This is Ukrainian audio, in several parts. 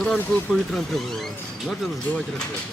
зранку повітряна тривога. Почали збивати ракети.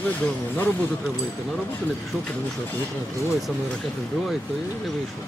Були вдома. На роботу треба йти. На роботу не пішов, тому що повітряна тривога, і саме ракети збивають, то і не вийшов.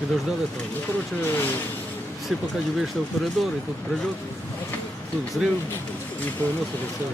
Підождали там. Ну, коротше, всі поки вийшли в коридор, і тут прильот, тут зрив, і повиносили все.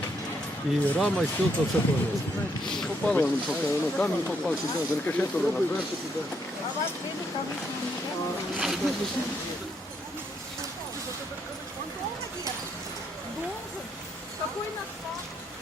І рама, і стілка, все повиносили. Попало, ну, поки, ну, камінь попав сюди, з рикошету на зверху туди.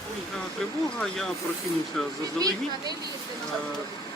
Повітряна тривога, я прокинувся заздалегідь, е,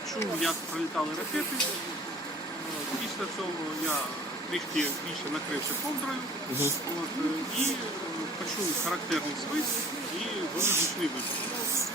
чув, як прилітали ракети. Е, Після цього я трішки більше накрився ковдрою от, е, і почув характерний свист і дуже гучний вибух.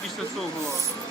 Після цього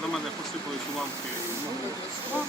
на мене посипались уламки мого скла.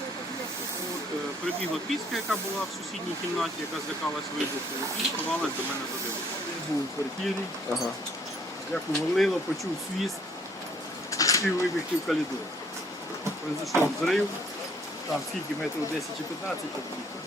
От, прибігла піцька, яка була в сусідній кімнаті, яка злякалась вибуху, і сховалась до мене до диву. був у квартирі, як увалило, почув свіст, і вибігти в коридор. Пройшов взрив, там скільки метрів 10 чи 15.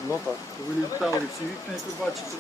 Ну так. Вилітали всі вікна, як ви бачите.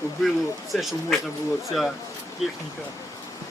Побило все, що можна було, вся техніка,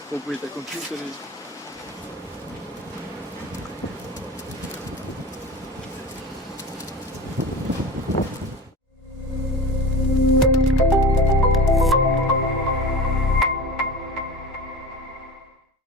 побита комп'ютери.